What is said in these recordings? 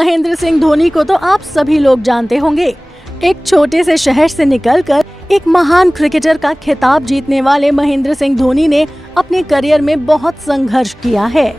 महेंद्र सिंह धोनी को तो आप सभी लोग जानते होंगे। एक छोटे से शहर से निकलकर एक महान क्रिकेटर का खिताब जीतने वाले महेंद्र सिंह धोनी ने अपने करियर में बहुत संघर्ष किया है।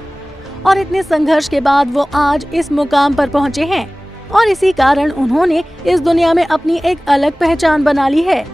और इतने संघर्ष के बाद वो आज इस मुकाम पर पहुँचे हैं। और इसी कारण उन्होंने इस दुनिया में अपनी एक अलग पहचान बना ली है।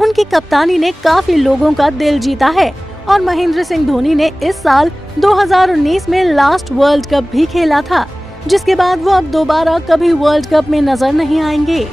उनकी कप्तानी ने काफ़ी लोगों का दिल जीता है। और महेंद्र सिंह धोनी ने इस साल 2019 में लास्ट वर्ल्ड कप भी खेला था। जिसके बाद वो अब दोबारा कभी वर्ल्ड कप में नज़र नहीं आएँगे।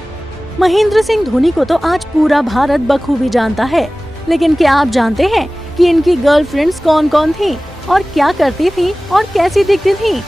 महेंद्र सिंह धोनी को तो आज पूरा भारत बखूबी जानता है। लेकिन क्या आप जानते हैं कि इनकी गर्लफ्रेंड्स कौन कौन थी और क्या करती थी और कैसी दिखती थी?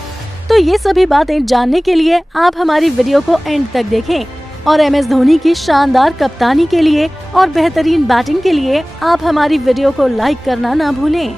तो ये सभी बातें जानने के लिए आप हमारी वीडियो को एंड तक देखें और एम एस धोनी की शानदार कप्तानी के लिए और बेहतरीन बैटिंग के लिए आप हमारी वीडियो को लाइक करना ना भूलें।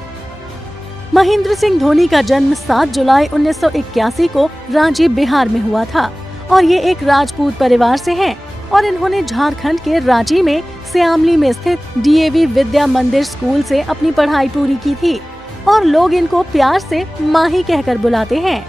महेंद्र सिंह धोनी का जन्म 7 जुलाई 1981 को रांची, बिहार में हुआ था। और ये एक राजपूत परिवार से हैं और इन्होंने झारखंड के रांची में श्यामली में स्थित डीएवी विद्या मंदिर स्कूल से अपनी पढ़ाई पूरी की थी और लोग इनको प्यार से माही कहकर बुलाते हैं।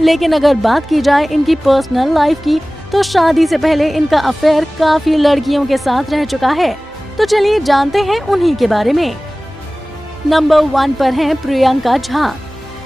लेकिन अगर बात की जाए इनकी पर्सनल लाइफ की तो शादी से पहले इनका अफेयर काफ़ी लड़कियों के साथ रह चुका है। तो चलिए जानते हैं उन्हीं के बारे में। नंबर वन पर है प्रियंका झा।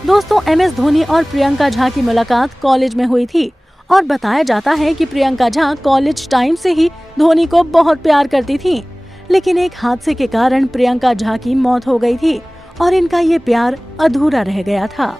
दोस्तों, एम एस धोनी और प्रियंका झा की मुलाकात कॉलेज में हुई थी और बताया जाता है कि प्रियंका झा कॉलेज टाइम से ही धोनी को बहुत प्यार करती थी। लेकिन एक हादसे के कारण प्रियंका झा की मौत हो गई थी और इनका ये प्यार अधूरा रह गया था।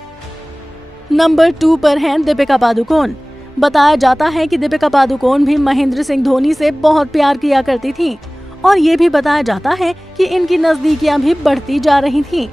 नंबर टू पर हैं दीपिका पादुकोण। बताया जाता है कि दीपिका पादुकोण भी महेंद्र सिंह धोनी से बहुत प्यार किया करती थी। और ये भी बताया जाता है कि इनकी नजदीकियाँ भी बढ़ती जा रही थीं।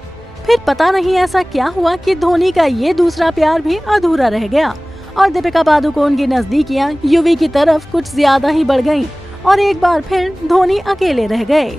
फिर पता नहीं ऐसा क्या हुआ कि धोनी का ये दूसरा प्यार भी अधूरा रह गया और दीपिका पादुकोण की नजदीकियाँ युवी की तरफ़ कुछ ज़्यादा ही बढ़ गई और एक बार फिर धोनी अकेले रह गए।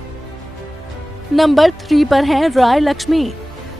नंबर थ्री पर है राय लक्ष्मी।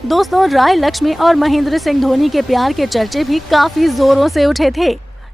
दोस्तों, राय लक्ष्मी और महेंद्र सिंह धोनी के प्यार के चर्चे भी काफ़ी जोरों से उठे थे,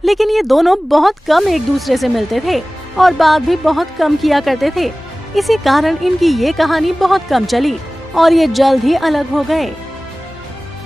लेकिन ये दोनों बहुत कम एक दूसरे से मिलते थे और बात भी बहुत कम किया करते थे। इसी कारण इनकी ये कहानी बहुत कम चली और ये जल्द ही अलग हो गए।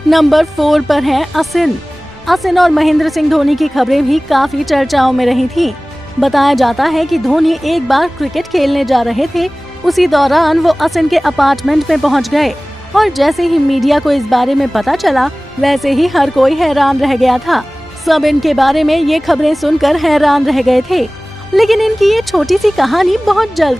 नंबर फोर पर है असिन। असिन और महेंद्र सिंह धोनी की खबरें भी काफ़ी चर्चाओं में रही थी। बताया जाता है कि धोनी एक बार क्रिकेट खेलने जा रहे थे, उसी दौरान वो असिन के अपार्टमेंट में पहुँच गए। और जैसे ही मीडिया को इस बारे में पता चला, वैसे ही हर कोई हैरान रह गया था। सब इनके बारे में ये खबरें सुनकर हैरान रह गए थे। लेकिन इनकी ये छोटी सी कहानी बहुत जल्द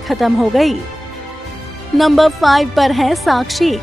खत्म हो गई। नंबर फाइव पर है साक्षी।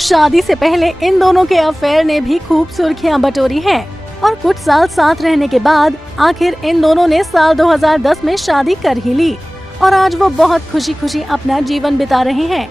शादी से पहले इन दोनों के अफेयर ने भी खूब सुर्खियाँ बटोरी हैं और कुछ साल साथ रहने के बाद आखिर इन दोनों ने साल 2010 में शादी कर ही ली और आज वो बहुत खुशी खुशी अपना जीवन बिता रहे हैं।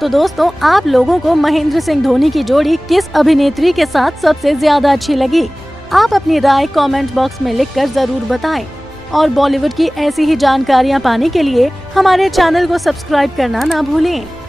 तो दोस्तों, आप लोगों को महेंद्र सिंह धोनी की जोड़ी किस अभिनेत्री के साथ सबसे ज़्यादा अच्छी लगी? आप अपनी राय कमेंट बॉक्स में लिखकर ज़रूर बताएँ। और बॉलीवुड की ऐसी ही जानकारियाँ पाने के लिए हमारे चैनल को सब्सक्राइब करना ना भूलें।